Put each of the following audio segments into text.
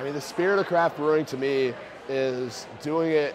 I mean, the spirit of craft brewing to me is doing it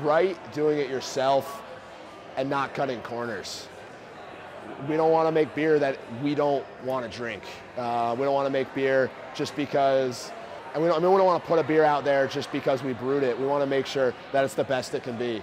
right, doing it yourself, and not cutting corners. We don't want to make beer that we don't want to drink. Uh, we don't want to make beer just because, and we don't, I mean, we don't want to put a beer out there just because we brewed it. We want to make sure that it's the best it can be.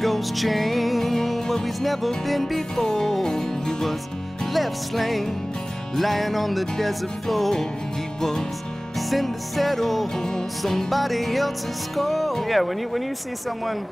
Ghost chain where he's never been before. He was left slain, lying on the desert floor. He was sent to settle somebody else's score. Yeah, when you when you see someone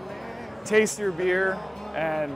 taste your beer and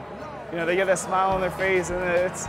you know they get that smile on their face and it's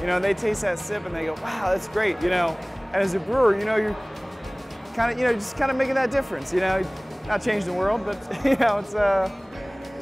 you know they taste that sip and they go, wow, that's great, you know. And as a brewer, you know you're kind of you know just kind of making that difference, you know, not changing the world, but you know it's uh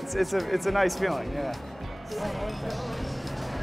it's it's a it's a nice feeling, yeah.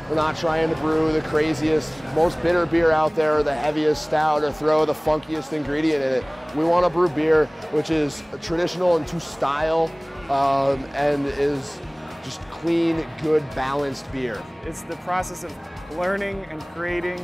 We're not trying to brew the craziest, most bitter beer out there, or the heaviest stout, or throw the funkiest ingredient in it. We want to brew beer which is traditional and to style, um, and is just clean, good, balanced beer. It's the process of learning and creating,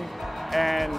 and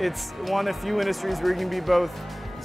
it's one of the few industries where you can be both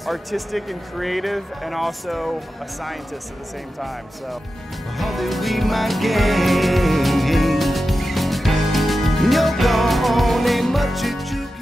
artistic and creative and also a scientist at the same time. So.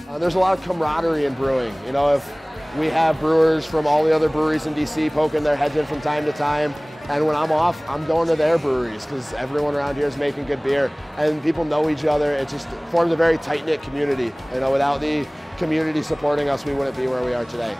Uh, there's a lot of camaraderie in brewing. You know, if we have brewers from all the other breweries in DC poking their heads in from time to time, and when I'm off, I'm going to their breweries because everyone around here is making good beer, and people know each other. It just forms a very tight knit community. You know, without the community supporting us, we wouldn't be where we are today.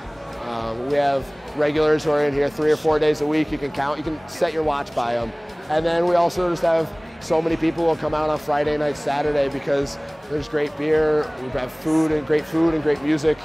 Um, we have regulars who are in here three or four days a week. You can count, you can set your watch by them, and then we also just have so many people will come out on Friday night, Saturday because there's great beer, we have food and great food and great music,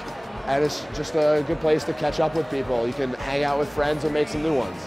and it's just a good place to catch up with people. You can hang out with friends and make some new ones.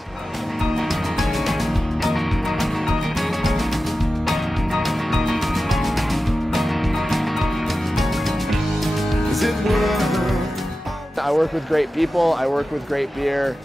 I work with great people, I work with great beer.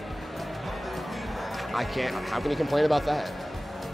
I can't, how can you complain about that?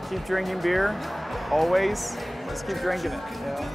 Keep drinking beer, always. Just keep drinking it. You know?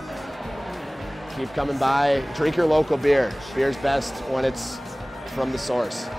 Keep coming by, drink your local beer. Beer's best when it's from the source.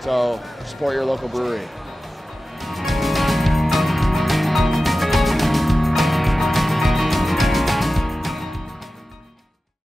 So support your local brewery.